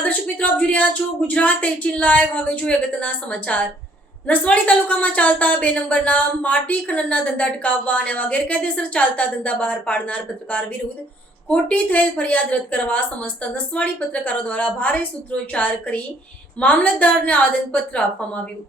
દર્શક મિત્રો, આપ જોઈ રહ્યા છો ગુજરાત એટીન લાઈવ. હવે જોઈએ અગત્યના સમાચાર. નસવાડી તાલુકામાં ચાલતા બે નંબરના માટી ખનનના ધંધા અટકાવવા અને આવા ગેરકાયદેસર ચાલતા ધંધા બહાર પાડનાર પત્રકાર વિરુદ્ધ ખોટી થયેલ ફરિયાદ રદ કરવા સમસ્ત નસવાડી પત્રકારો દ્વારા ભારે સૂત્રોચ્ચાર કરી મામલતદારને આવેદનપત્ર આપવામાં આવ્યું.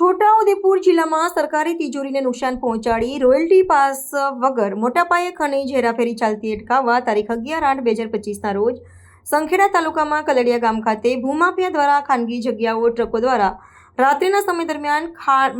છોટાઉદેપુર જિલ્લામાં સરકારી તિજોરીને નુકસાન પહોંચાડી રોયલ્ટી પાસ વગર મોટા પાયે ખનીજ હેરાફેરી ચાલતી અટકાવવા તારીખ અગિયાર આઠ બે હજાર પચીસના રોજ સંખેડા તાલુકામાં કલડિયા ગામ ખાતે ભૂમાફિયા દ્વારા ખાનગી જગ્યાઓ ટ્રકો દ્વારા રાત્રિના સમય દરમિયાન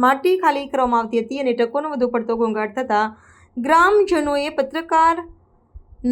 માટી ખાલી કરવામાં આવતી હતી અને ટ્રકોનો વધુ પડતો ઘોંઘાટ થતાં ગ્રામજનોએ પત્રકાર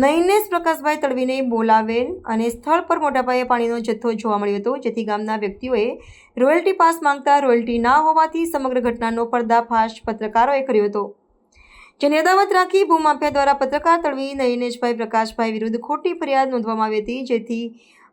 નૈનેશ પ્રકાશભાઈ તડવીને બોલાવેલ અને સ્થળ પર મોટા પાયે પાણીનો જથ્થો જોવા મળ્યો હતો, જેથી ગામના વ્યક્તિઓએ રોયલ્ટી પાસ માંગતા રોયલ્ટી ના હોવાથી સમગ્ર ઘટનાનો પર્દાફાશ પત્રકારોએ કર્યો હતો. જેની અદાવત રાખી ભૂમાફિયા દ્વારા પત્રકાર તળવી નયનેશભાઈ પ્રકાશભાઈ વિરુદ્ધ ખોટી ફરિયાદ નોંધવામાં આવી હતી, જેથી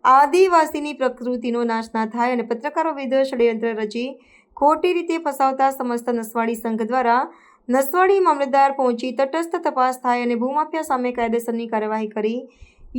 આદિવાસીની પ્રકૃતિનો નાશ ના થાય અને પત્રકારો વિરુદ્ધ ષડયંત્ર રચી ખોટી રીતે ફસાવતા સમસ્ત નસવાડી સંઘ દ્વારા નસવાડી મામલતદાર પહોંચી તટસ્થ તપાસ થાય અને ભૂમાફિયા સામે કાયદેસરની કાર્યવાહી કરી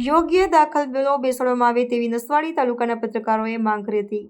યોગ્ય દાખલો બેસાડવામાં આવે તેવી નસવાડી તાલુકાના પત્રકારોએ માંગ કરી હતી.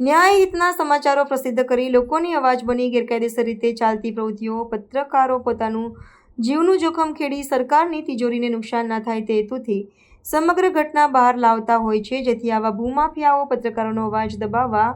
ન્યાય હિતના સમાચારો પ્રસિદ્ધ કરી લોકોની અવાજ બની ગેરકાયદેસર રીતે ચાલતી પ્રવૃત્તિઓ, પત્રકારો પોતાનું જીવનું જોખમ ખેડી સરકારની તિજોરીને નુકસાન ના થાય તે હેતુથી સમગ્ર ઘટના બહાર લાવતા હોય છે, જેથી આવા ભૂમાફિયાઓ, પત્રકારોનો અવાજ દબાવવા,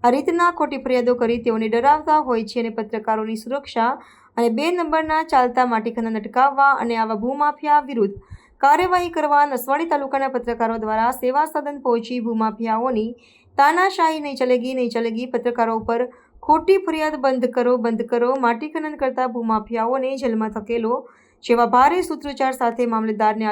આ રીતના ખોટી ફરિયાદો કરી તેઓને ડરાવતા હોય છે અને પત્રકારોની સુરક્ષા અને બે નંબરના ચાલતા માટીખાના અટકાવવા અને આવા ભૂમાફિયા વિરુદ્ધ કાર્યવાહી કરવા નસવાડી તાલુકાના પત્રકારો દ્વારા સેવા સદન પહોંચી ભૂમાફિયાઓની તાનાશાહી નહીં ચલેગી નહીં ચલેગી, પત્રકારો ઉપર ખોટી ફરિયાદ બંધ કરો બંધ કરો. માટી ખનન કરતા ભૂમાફિયાઓને જેલમાં ધકેલો જેવા ભારે સૂત્રોચ્ચાર સાથે મામલતદારને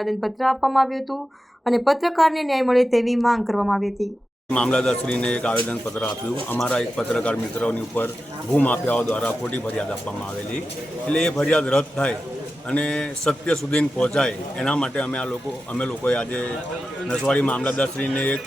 આવેદનપત્ર આપવામાં આવ્યું હતું અને પત્રકારને ન્યાય મળે તેવી માંગ કરવામાં આવી હતી. મામલતદારશ્રીને એક આવેદનપત્ર આપ્યું. અમારા એક પત્રકાર મિત્રોની ઉપર ભૂમાફિયાઓ દ્વારા ખોટી ફરિયાદ આપવામાં આવેલી. એટલે એ ફરિયાદ રદ થાય અને સત્ય સુધી પહોંચાય, એના માટે અમે આ લોકો અમે લોકોએ આજે નસવાડી મામલતદારશ્રીને એક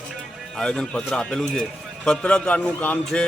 આવેદનપત્ર આપેલું છે. પત્રકારનું કામ છે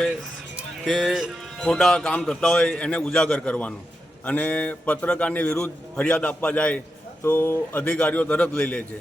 કે ખોટા કામ થતા હોય એને ઉજાગર કરવાનું. અને પત્રકારની વિરુદ્ધ ફરિયાદ આપવા જાય તો અધિકારીઓ તરત લઈ લે છે.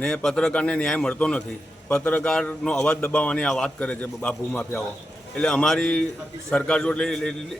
ને પત્રકારને ન્યાય મળતો નથી. પત્રકારનો અવાજ દબાવવાની આ વાત કરે છે આ ભૂમાફિયાઓ. એટલે અમારી સરકાર જોડે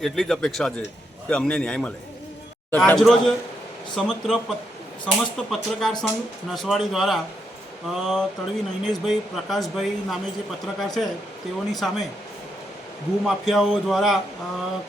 એટલી જ અપેક્ષા છે કે અમને ન્યાય મળે. આજરોજ સમત્ર સમસ્ત પત્રકાર સંઘ નસવાડી દ્વારા તળવી નૈનેશભાઈ પ્રકાશભાઈ નામે જે પત્રકાર છે તેઓની સામે ભૂમાફિયાઓ દ્વારા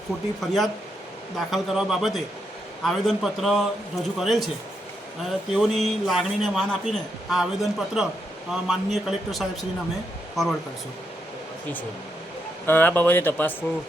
ખોટી ફરિયાદ દાખલ કરવા બાબતે આવેદનપત્ર રજૂ કરેલ છે. તેઓની લાગણીને માન આપીને આ આવેદનપત્ર માનનીય કલેક્ટર સાહેબશ્રીને અમે ફોરવર્ડ કરીશું. આ બાબતે તપાસનું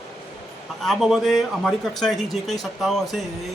આ બાબતે અમારી કક્ષાએથી જે કંઈ સત્તાઓ હશે એ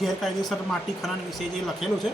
ગેરકાયદેસર માટી ખનન વિશે જે લખેલું છે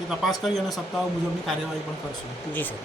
તે તપાસ કરી અને સત્તાઓ મુજબની કાર્યવાહી પણ કરશું. જી સર.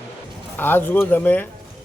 આજ રોજ અમે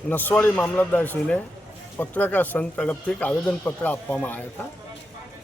નસવાડી મામલતદારશ્રીને પત્રકાર સંઘ તરફથી એક આવેદનપત્ર આપવામાં આવ્યા હતા.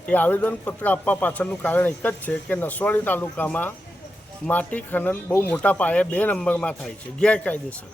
એ આવેદનપત્ર આપવા પાછળનું કારણ એક જ છે કે નસવાડી તાલુકામાં માટી ખનન બહુ મોટા પાયે બે નંબરમાં થાય છે ગેરકાયદેસર.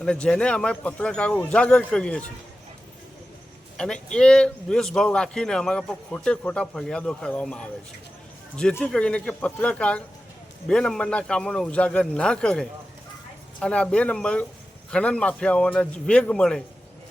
અને જેને અમે પત્રકારો ઉજાગર કરીએ છીએ અને એ દ્વેષભાવ રાખીને અમારા પર ખોટે ખોટા ફરિયાદો કરવામાં આવે છે. જેથી કરીને કે પત્રકાર બે નંબરના કામોને ઉજાગર ના કરે અને આ બે નંબર ખનન માફિયાઓને વેગ મળે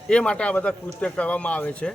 એ માટે આ બધા કૃત્ય કરવામાં આવે છે.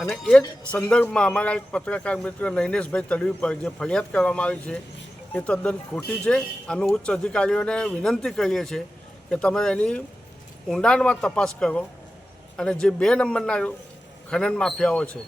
અને એ જ સંદર્ભમાં અમારા એક પત્રકાર મિત્ર નૈનેશભાઈ તડવી પર જે ફરિયાદ કરવામાં આવી છે, એ તદ્દન ખોટી છે. અમે ઉચ્ચ અધિકારીઓને વિનંતી કરીએ છીએ કે તમે એની ઊંડાણમાં તપાસ કરો અને જે બે નંબરના ખનન માફિયાઓ છે,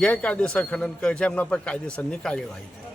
ગેરકાયદેસર ખનન કરે છે, એમના પર કાયદેસરની કાર્યવાહી થાય.